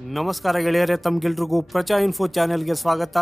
ನಮಸ್ಕಾರ ಗೆಳೆಯರೆ, ತಮ್ಗೆಲ್ರಿಗೂ ಪ್ರಜಾ ಇನ್ಫೋ ಚಾನೆಲ್ಗೆ ಸ್ವಾಗತ.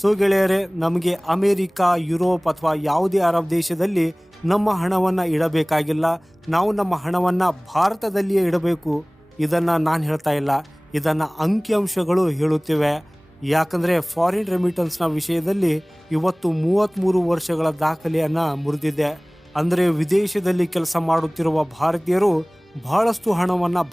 ಸೊ ಗೆಳೆಯರೆ, ನಮಗೆ ಅಮೇರಿಕಾ, ಯುರೋಪ್ ಅಥವಾ ಯಾವುದೇ ಅರಬ್ ದೇಶದಲ್ಲಿ ನಮ್ಮ ಹಣವನ್ನು ಇಡಬೇಕಾಗಿಲ್ಲ. ನಾವು ನಮ್ಮ ಹಣವನ್ನು ಭಾರತದಲ್ಲಿಯೇ ಇಡಬೇಕು. ಇದನ್ನು ನಾನು ಹೇಳ್ತಾ ಇಲ್ಲ. ಇದನ್ನು ಅಂಕಿಅಂಶಗಳು ಹೇಳುತ್ತಿವೆ. ಯಾಕಂದರೆ ಫಾರಿನ್ ರೆಮಿಟನ್ಸ್ನ ವಿಷಯದಲ್ಲಿ ಇವತ್ತು ಮೂವತ್ತ್ಮೂರು ವರ್ಷಗಳ ದಾಖಲೆಯನ್ನು ಮುರಿದಿದೆ. ಅಂದರೆ ವಿದೇಶದಲ್ಲಿ ಕೆಲಸ ಮಾಡುತ್ತಿರುವ ಭಾರತೀಯರು ಬಹಳಷ್ಟು ಹಣವನ್ನು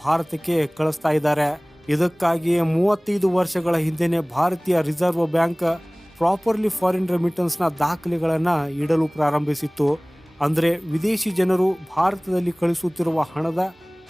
ಭಾರತಕ್ಕೆ ಕಳಿಸ್ತಾ ಇದ್ದಾರೆ. ಇದಕ್ಕಾಗಿಯೇ ಮೂವತ್ತೈದು ವರ್ಷಗಳ ಹಿಂದೆನೇ ಭಾರತೀಯ ರಿಸರ್ವ್ ಬ್ಯಾಂಕ್ ಪ್ರಾಪರ್ಲಿ ಫಾರಿನ್ ರೆಮಿಟನ್ಸ್ನ ದಾಖಲೆಗಳನ್ನು ಇಡಲು ಪ್ರಾರಂಭಿಸಿತ್ತು. ಅಂದರೆ ವಿದೇಶಿ ಜನರು ಭಾರತದಲ್ಲಿ ಕಳಿಸುತ್ತಿರುವ ಹಣದ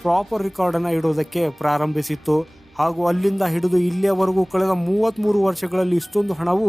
ಪ್ರಾಪರ್ ರೆಕಾರ್ಡನ್ನು ಇಡೋದಕ್ಕೆ ಪ್ರಾರಂಭಿಸಿತ್ತು. ಹಾಗೂ ಅಲ್ಲಿಂದ ಹಿಡಿದು ಇಲ್ಲಿಯವರೆಗೂ ಕಳೆದ ಮೂವತ್ತ್ಮೂರು ವರ್ಷಗಳಲ್ಲಿ ಇಷ್ಟೊಂದು ಹಣವು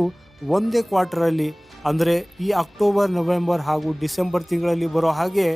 ಒಂದೇ ಕ್ವಾರ್ಟರಲ್ಲಿ, ಅಂದರೆ ಈ ಅಕ್ಟೋಬರ್, ನವೆಂಬರ್ ಹಾಗೂ ಡಿಸೆಂಬರ್ ತಿಂಗಳಲ್ಲಿ ಬರೋ ಹಾಗೆ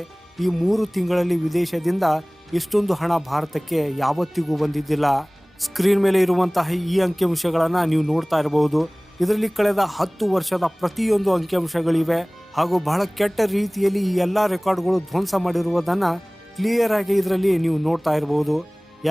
ಈ ಮೂರು ತಿಂಗಳಲ್ಲಿ ವಿದೇಶದಿಂದ ಇಷ್ಟೊಂದು ಹಣ ಭಾರತಕ್ಕೆ ಯಾವತ್ತಿಗೂ ಬಂದಿದ್ದಿಲ್ಲ. ಸ್ಕ್ರೀನ್ ಮೇಲೆ ಇರುವಂತಹ ಈ ಅಂಕಿಅಂಶಗಳನ್ನು ನೀವು ನೋಡ್ತಾ ಇರಬಹುದು. ಇದರಲ್ಲಿ ಕಳೆದ ಹತ್ತು ವರ್ಷದ ಪ್ರತಿಯೊಂದು ಅಂಕಿಅಂಶಗಳಿವೆ ಹಾಗೂ ಬಹಳ ಕೆಟ್ಟ ರೀತಿಯಲ್ಲಿ ಈ ಎಲ್ಲ ರೆಕಾರ್ಡ್ಗಳು ಧ್ವಂಸ ಮಾಡಿರುವುದನ್ನು ಕ್ಲಿಯರ್ ಆಗಿ ಇದರಲ್ಲಿ ನೀವು ನೋಡ್ತಾ ಇರಬಹುದು.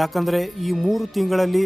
ಯಾಕಂದರೆ ಈ ಮೂರು ತಿಂಗಳಲ್ಲಿ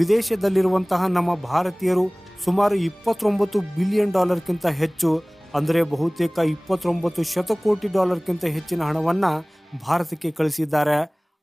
ವಿದೇಶದಲ್ಲಿರುವಂತಹ ನಮ್ಮ ಭಾರತೀಯರು ಸುಮಾರು ಇಪ್ಪತ್ತೊಂಬತ್ತು ಬಿಲಿಯನ್ ಡಾಲರ್ಗಿಂತ ಹೆಚ್ಚು, ಅಂದರೆ ಬಹುತೇಕ ಇಪ್ಪತ್ತೊಂಬತ್ತು ಶತಕೋಟಿ ಡಾಲರ್ಗಿಂತ ಹೆಚ್ಚಿನ ಹಣವನ್ನು ಭಾರತಕ್ಕೆ ಕಳಿಸಿದ್ದಾರೆ.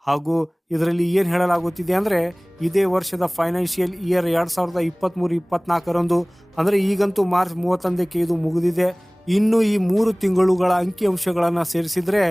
ಹಾಗೂ ಇದರಲ್ಲಿ ಏನು ಹೇಳಲಾಗುತ್ತಿದೆ ಅಂದರೆ ಇದೇ ವರ್ಷದ ಫೈನಾನ್ಷಿಯಲ್ ಇಯರ್ ಎರಡು ಸಾವಿರದ ಇಪ್ಪತ್ತ್ಮೂರು ಇಪ್ಪತ್ನಾಲ್ಕರಂದು, ಅಂದರೆ ಈಗಂತೂ ಮಾರ್ಚ್ ಮೂವತ್ತೊಂದಕ್ಕೆ ಇದು ಮುಗಿದಿದೆ. ಇನ್ನು ಈ ಮೂರು ತಿಂಗಳುಗಳ ಅಂಕಿಅಂಶಗಳನ್ನು ಸೇರಿಸಿದರೆ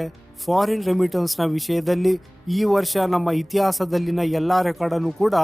ಫಾರಿನ್ ರೆಮಿಟನ್ಸ್ನ ವಿಷಯದಲ್ಲಿ ಈ ವರ್ಷ ನಮ್ಮ ಇತಿಹಾಸದಲ್ಲಿನ ಎಲ್ಲ ರೆಕಾರ್ಡನ್ನು ಕೂಡ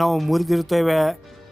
ನಾವು ಮುರಿದಿರುತ್ತೇವೆ.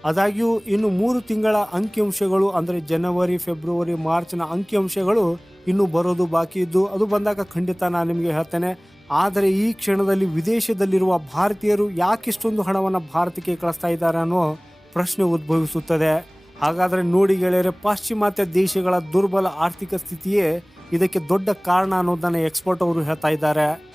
ಆದಾಗ್ಯೂ ಇನ್ನು ಮೂರು ತಿಂಗಳ ಅಂಕಿಅಂಶಗಳು, ಅಂದರೆ ಜನವರಿ, ಫೆಬ್ರವರಿ, ಮಾರ್ಚ್ನ ಅಂಕಿಅಂಶಗಳು ಇನ್ನು ಬರೋದು ಬಾಕಿ ಇದ್ದು ಅದು ಬಂದಾಗ ಖಂಡಿತ ನಾನು ನಿಮಗೆ ಹೇಳ್ತೇನೆ. ಆದರೆ ಈ ಕ್ಷಣದಲ್ಲಿ ವಿದೇಶದಲ್ಲಿರುವ ಭಾರತೀಯರು ಯಾಕಿಷ್ಟೊಂದು ಹಣವನ್ನು ಭಾರತಕ್ಕೆ ಕಳಿಸ್ತಾ ಇದ್ದಾರೆ ಅನ್ನೋ ಪ್ರಶ್ನೆ ಉದ್ಭವಿಸುತ್ತದೆ. ಹಾಗಾದರೆ ನೋಡಿ ಗೆಳೆಯರೆ, ಪಾಶ್ಚಿಮಾತ್ಯ ದೇಶಗಳ ದುರ್ಬಲ ಆರ್ಥಿಕ ಸ್ಥಿತಿಯೇ ಇದಕ್ಕೆ ದೊಡ್ಡ ಕಾರಣ ಅನ್ನೋದನ್ನು ಎಕ್ಸ್ಪರ್ಟ್ ಅವರು ಹೇಳ್ತಾ ಇದ್ದಾರೆ.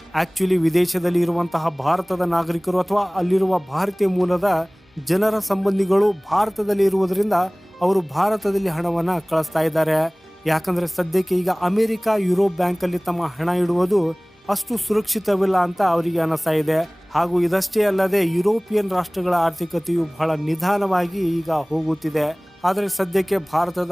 ಆಕ್ಚುಲಿ ವಿದೇಶದಲ್ಲಿ ಇರುವಂತಹ ಭಾರತದ ನಾಗರಿಕರು ಅಥವಾ ಅಲ್ಲಿರುವ ಭಾರತೀಯ ಮೂಲದ ಜನರ ಸಂಬಂಧಿಗಳು ಭಾರತದಲ್ಲಿ ಇರುವುದರಿಂದ ಅವರು ಭಾರತದಲ್ಲಿ ಹಣವನ್ನು ಕಳಿಸ್ತಾ ಇದ್ದಾರೆ. ಯಾಕಂದರೆ ಸದ್ಯಕ್ಕೆ ಈಗ ಅಮೆರಿಕ, ಯುರೋಪ್ ಬ್ಯಾಂಕಲ್ಲಿ ತಮ್ಮ ಹಣ ಇಡುವುದು ಅಷ್ಟು ಸುರಕ್ಷಿತವಿಲ್ಲ ಅಂತ ಅವರಿಗೆ ಅನಿಸ್ತಾ ಇದೆ. ಹಾಗೂ ಇದಷ್ಟೇ ಅಲ್ಲದೆ ಯುರೋಪಿಯನ್ ರಾಷ್ಟ್ರಗಳ ಆರ್ಥಿಕತೆಯು ಬಹಳ ನಿಧಾನವಾಗಿ ಈಗ ಹೋಗುತ್ತಿದೆ. ಆದರೆ ಸದ್ಯಕ್ಕೆ ಭಾರತದ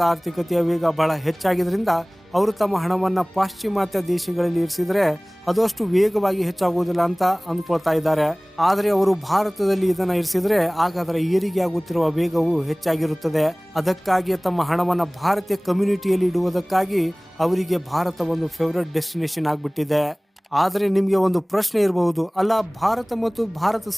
ಆರ್ಥಿಕತೆಯ ವೇಗ ಬಹಳ ಹೆಚ್ಚಾಗಿದ್ದರಿಂದ ಅವರು ತಮ್ಮ ಹಣವನ್ನು ಪಾಶ್ಚಿಮಾತ್ಯ ದೇಶಗಳಲ್ಲಿ ಇರಿಸಿದರೆ ಅದಷ್ಟು ವೇಗವಾಗಿ ಹೆಚ್ಚಾಗುವುದಿಲ್ಲ ಅಂತ ಅಂದ್ಕೊಳ್ತಾ ಇದ್ದಾರೆ. ಆದರೆ ಅವರು ಭಾರತದಲ್ಲಿ ಇದನ್ನು ಇರಿಸಿದರೆ ಆಗ ಅದರ ಏರಿಗೆ ಆಗುತ್ತಿರುವ ವೇಗವು ಹೆಚ್ಚಾಗಿರುತ್ತದೆ. ಅದಕ್ಕಾಗಿ ತಮ್ಮ ಹಣವನ್ನು ಭಾರತೀಯ ಕಮ್ಯುನಿಟಿಯಲ್ಲಿ ಇಡುವುದಕ್ಕಾಗಿ ಅವರಿಗೆ ಭಾರತ ಒಂದು ಫೇವ್ರೇಟ್ ಡೆಸ್ಟಿನೇಷನ್ ಆಗಿಬಿಟ್ಟಿದೆ. ಆದರೆ ನಿಮಗೆ ಒಂದು ಪ್ರಶ್ನೆ ಇರಬಹುದು. ಅಲ್ಲ, ಭಾರತ ಮತ್ತು ಭಾರತ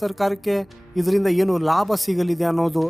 ಸರ್ಕಾರಕ್ಕೆ ಇದರಿಂದ ಏನು ಲಾಭ ಸಿಗಲಿದೆ ಅನ್ನೋದು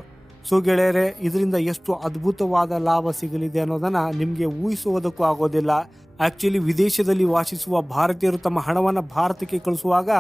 ಸೊ ಗೆಳೆಯರೆ, ಇದರಿಂದ ಎಷ್ಟು ಅದ್ಭುತವಾದ ಲಾಭ ಸಿಗಲಿದೆ ಅನ್ನೋದನ್ನ ನಿಮಗೆ ಊಹಿಸುವುದಕ್ಕೂ ಆಗೋದಿಲ್ಲ. ಆಕ್ಚುಲಿ ವಿದೇಶದಲ್ಲಿ ವಾಸಿಸುವ ಭಾರತೀಯರು ತಮ್ಮ ಹಣವನ್ನು ಭಾರತಕ್ಕೆ ಕಳಿಸುವಾಗ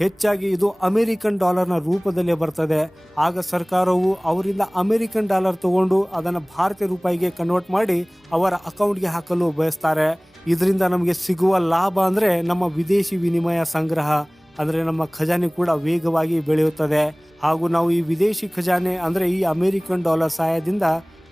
ಹೆಚ್ಚಾಗಿ ಇದು ಅಮೆರಿಕನ್ ಡಾಲರ್ನ ರೂಪದಲ್ಲೇ ಬರ್ತದೆ. ಆಗ ಸರ್ಕಾರವು ಅವರಿಂದ ಅಮೆರಿಕನ್ ಡಾಲರ್ ತಗೊಂಡು ಅದನ್ನು ಭಾರತೀಯ ರೂಪಾಯಿಗೆ ಕನ್ವರ್ಟ್ ಮಾಡಿ ಅವರ ಅಕೌಂಟ್ಗೆ ಹಾಕಲು ಬಯಸ್ತಾರೆ. ಇದರಿಂದ ನಮಗೆ ಸಿಗುವ ಲಾಭ ಅಂದರೆ ನಮ್ಮ ವಿದೇಶಿ ವಿನಿಮಯ ಸಂಗ್ರಹ. ಅಂದರೆ ನಮ್ಮ ಖಜಾನೆ ಕೂಡ ವೇಗವಾಗಿ ಬೆಳೆಯುತ್ತದೆ. ಹಾಗೂ ನಾವು ಈ ವಿದೇಶಿ ಖಜಾನೆ, ಅಂದರೆ ಈ ಅಮೆರಿಕನ್ ಡಾಲರ್ ಸಹಾಯದಿಂದ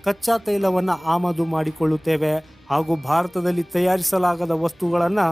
ಕಚ್ಚಾ ತೈಲವನ್ನು ಆಮದು ಮಾಡಿಕೊಳ್ಳುತ್ತೇವೆ ಹಾಗೂ ಭಾರತದಲ್ಲಿ ತಯಾರಿಸಲಾಗದ ವಸ್ತುಗಳನ್ನು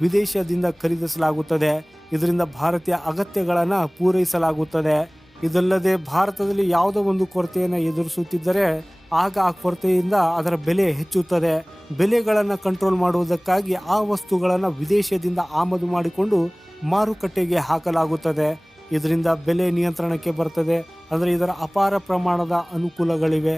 ವಿದೇಶದಿಂದ ಖರೀದಿಸಲಾಗುತ್ತದೆ. ಇದರಿಂದ ಭಾರತೀಯ ಅಗತ್ಯಗಳನ್ನು ಪೂರೈಸಲಾಗುತ್ತದೆ. ಇದಲ್ಲದೆ ಭಾರತದಲ್ಲಿ ಯಾವುದೋ ಒಂದು ಕೊರತೆಯನ್ನು ಎದುರಿಸುತ್ತಿದ್ದರೆ ಆಗ ಆ ಕೊರತೆಯಿಂದ ಅದರ ಬೆಲೆ ಹೆಚ್ಚುತ್ತದೆ. ಬೆಲೆಗಳನ್ನು ಕಂಟ್ರೋಲ್ ಮಾಡುವುದಕ್ಕಾಗಿ ಆ ವಸ್ತುಗಳನ್ನು ವಿದೇಶದಿಂದ ಆಮದು ಮಾಡಿಕೊಂಡು ಮಾರುಕಟ್ಟೆಗೆ ಹಾಕಲಾಗುತ್ತದೆ. ಇದರಿಂದ ಬೆಲೆ ನಿಯಂತ್ರಣಕ್ಕೆ ಬರ್ತದೆ. ಅಂದರೆ ಇದರ ಅಪಾರ ಪ್ರಮಾಣದ ಅನುಕೂಲಗಳಿವೆ.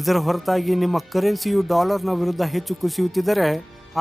ಇದರ ಹೊರತಾಗಿ ನಿಮ್ಮ ಕರೆನ್ಸಿಯು ಡಾಲರ್ನ ವಿರುದ್ಧ ಹೆಚ್ಚು ಕುಸಿಯುತ್ತಿದ್ದರೆ,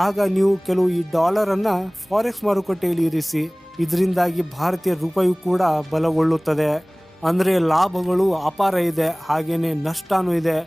ಆಗ ನೀವು ಕೆಲವು ಈ ಡಾಲರನ್ನು ಫಾರೆಕ್ಸ್ ಮಾರುಕಟ್ಟೆಯಲ್ಲಿ ಇರಿಸಿ, ಇದರಿಂದಾಗಿ ಭಾರತೀಯ ರೂಪಾಯಿ ಕೂಡ ಬಲಗೊಳ್ಳುತ್ತದೆ. ಅಂದರೆ ಲಾಭಗಳು ಅಪಾರ ಇದೆ, ಹಾಗೇನೆ ನಷ್ಟನೂ ಇದೆ.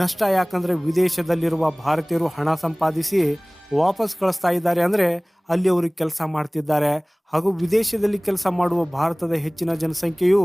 ನಷ್ಟ ಯಾಕಂದರೆ ವಿದೇಶದಲ್ಲಿರುವ ಭಾರತೀಯರು ಹಣ ಸಂಪಾದಿಸಿ ವಾಪಸ್ ಕಳಿಸ್ತಾ ಇದ್ದಾರೆ. ಅಂದರೆ ಅಲ್ಲಿ ಅವರು ಕೆಲಸ ಮಾಡ್ತಿದ್ದಾರೆ. ಹಾಗೂ ವಿದೇಶದಲ್ಲಿ ಕೆಲಸ ಮಾಡುವ ಭಾರತದ ಹೆಚ್ಚಿನ ಜನಸಂಖ್ಯೆಯು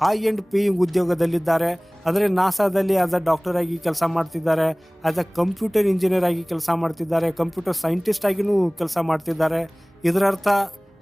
ಹೈ ಎಂಡ್ ಪೇಯಿಂಗ್ ಉದ್ಯೋಗದಲ್ಲಿದ್ದಾರೆ. ಅಂದರೆ ನಾಸಾದಲ್ಲಿ ಆಸ್ ಅ ಡಾಕ್ಟರ್ ಆಗಿ ಕೆಲಸ ಮಾಡ್ತಿದ್ದಾರೆ. ಆಸ್ ಅ ಕಂಪ್ಯೂಟರ್ ಇಂಜಿನಿಯರ್ ಆಗಿ ಕೆಲಸ ಮಾಡ್ತಿದ್ದಾರೆ. ಕಂಪ್ಯೂಟರ್ ಸೈಂಟಿಸ್ಟ್ ಆಗಿನೂ ಕೆಲಸ ಮಾಡ್ತಿದ್ದಾರೆ. ಇದರರ್ಥ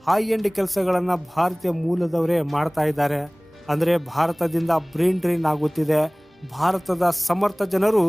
ಹೈ ಎಂಡ್ ಕೆಲಸಗಳನ್ನು ಭಾರತೀಯ ಮೂಲದವರೇ ಮಾಡ್ತಾ ಇದ್ದಾರೆ. ಅಂದರೆ ಭಾರತದಿಂದ ಬ್ರೈನ್ ಡ್ರೈನ್ ಆಗುತ್ತಿದೆ. ಭಾರತದ ಸಮರ್ಥ ಜನರು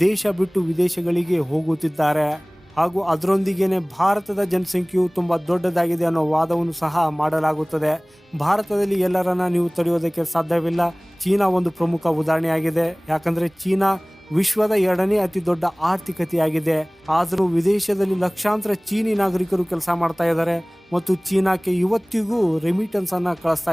ದೇಶ ಬಿಟ್ಟು ವಿದೇಶಗಳಿಗೆ ಹೋಗುತ್ತಿದ್ದಾರೆ. ಹಾಗೂ ಅದರೊಂದಿಗೇನೆ ಭಾರತದ ಜನಸಂಖ್ಯೆಯು ತುಂಬ ದೊಡ್ಡದಾಗಿದೆ ಅನ್ನೋ ವಾದವನ್ನು ಸಹ ಮಾಡಲಾಗುತ್ತದೆ. ಭಾರತದಲ್ಲಿ ಎಲ್ಲರನ್ನ ನೀವು ತಡೆಯೋದಕ್ಕೆ ಸಾಧ್ಯವಿಲ್ಲ. ಚೀನಾ ಒಂದು ಪ್ರಮುಖ ಉದಾಹರಣೆಯಾಗಿದೆ. ಯಾಕಂದ್ರೆ ಚೀನಾ ವಿಶ್ವದ ಎರಡನೇ ಅತಿ ದೊಡ್ಡ ಆರ್ಥಿಕತೆಯಾಗಿದೆ. ಆದರೂ ವಿದೇಶದಲ್ಲಿ ಲಕ್ಷಾಂತರ ಚೀನಿ ನಾಗರಿಕರು ಕೆಲಸ ಮಾಡ್ತಾ ಇದ್ದಾರೆ ಮತ್ತು ಚೀನಾಕ್ಕೆ ಇವತ್ತಿಗೂ ರೆಮಿಟೆನ್ಸ್ ಅನ್ನ ಕಳಿಸ್ತಾ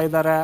ಇದ್ದಾರೆ.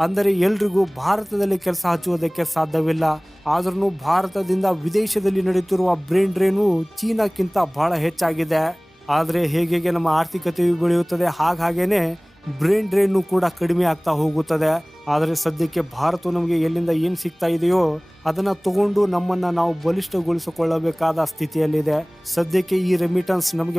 ಅಂದರೆ ಎಲ್ರಿಗೂ ಭಾರತದಲ್ಲಿ ಕೆಲಸ ಹಚ್ಚುವುದಕ್ಕೆ ಸಾಧ್ಯವಿಲ್ಲ. ಆದ್ರೂ ಭಾರತದಿಂದ ವಿದೇಶದಲ್ಲಿ ನಡೆಯುತ್ತಿರುವ ಬ್ರೇನ್ ಡ್ರೇನು ಚೀನಾಕ್ಕಿಂತ ಬಹಳ ಹೆಚ್ಚಾಗಿದೆ. ಆದರೆ ಹೇಗೆ ನಮ್ಮ ಆರ್ಥಿಕತೆಯು ಬೆಳೆಯುತ್ತದೆ ಹಾಗಾಗೇನೆ ಬ್ರೇನ್ ಡ್ರೇನು ಕೂಡ ಕಡಿಮೆ ಆಗ್ತಾ ಹೋಗುತ್ತದೆ. ಆದರೆ ಸದ್ಯಕ್ಕೆ ಭಾರತ ನಮಗೆ ಎಲ್ಲಿಂದ ಏನು ಸಿಗ್ತಾ ಇದೆಯೋ ಅದನ್ನ ತಗೊಂಡು ನಮ್ಮನ್ನ ನಾವು ಬಲಿಷ್ಠಗೊಳಿಸಿಕೊಳ್ಳಬೇಕಾದ ಸ್ಥಿತಿಯಲ್ಲಿದೆ. ಸದ್ಯಕ್ಕೆ ಈ ರೆಮಿಟನ್ಸ್ ನಮಗೆ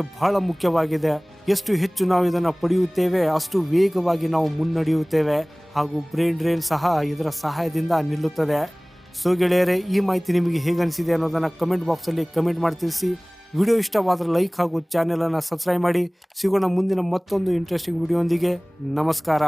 ಬಹಳ ಮುಖ್ಯವಾಗಿದೆ. ಎಷ್ಟು ಹೆಚ್ಚು ನಾವು ಇದನ್ನ ಪಡೆಯುತ್ತೇವೆ, ಅಷ್ಟು ವೇಗವಾಗಿ ನಾವು ಮುನ್ನಡೆಯುತ್ತೇವೆ. ಹಾಗೂ ಬ್ರೇನ್ ಡ್ರೇನ್ ಸಹ ಇದರ ಸಹಾಯದಿಂದ ನಿಲ್ಲುತ್ತದೆ. ಸೊ ಗೆಳೆಯರೆ, ಈ ಮಾಹಿತಿ ನಿಮಗೆ ಹೇಗೆ ಅನಿಸಿದೆ ಅನ್ನೋದನ್ನು ಕಮೆಂಟ್ ಬಾಕ್ಸಲ್ಲಿ ಕಮೆಂಟ್ ಮಾಡಿ ತಿಳಿಸಿ. ವಿಡಿಯೋ ಇಷ್ಟವಾದರೆ ಲೈಕ್ ಹಾಗೂ ಚಾನೆಲನ್ನು ಸಬ್ಸ್ಕ್ರೈಬ್ ಮಾಡಿ. ಸಿಗೋಣ ಮುಂದಿನ ಮತ್ತೊಂದು ಇಂಟ್ರೆಸ್ಟಿಂಗ್ ವಿಡಿಯೋಂದಿಗೆ ನಮಸ್ಕಾರ.